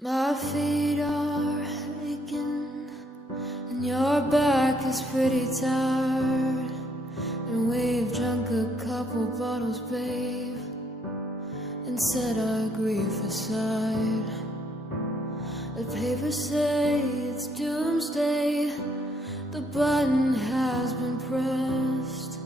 My feet are aching, and your back is pretty tired. And we've drunk a couple bottles, babe, and set our grief aside. The papers say it's doomsday, the button has been pressed.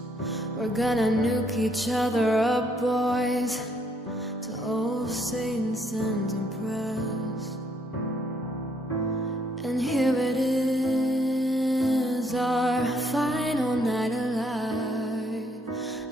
We're gonna nuke each other up, boys, to old Satan sends and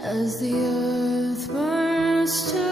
as the earth burns to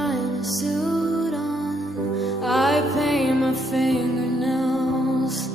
your finest suit on. I paint my fingernails.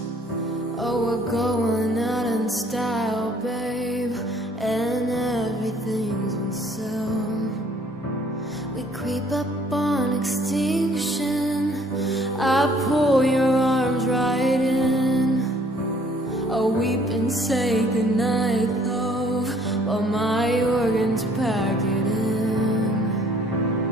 Oh, we're going out in style, babe, and everything's on sale. We creep up on extinction. I pull your arms right in. I weep and say goodnight, love, while my organs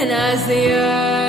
and as the earth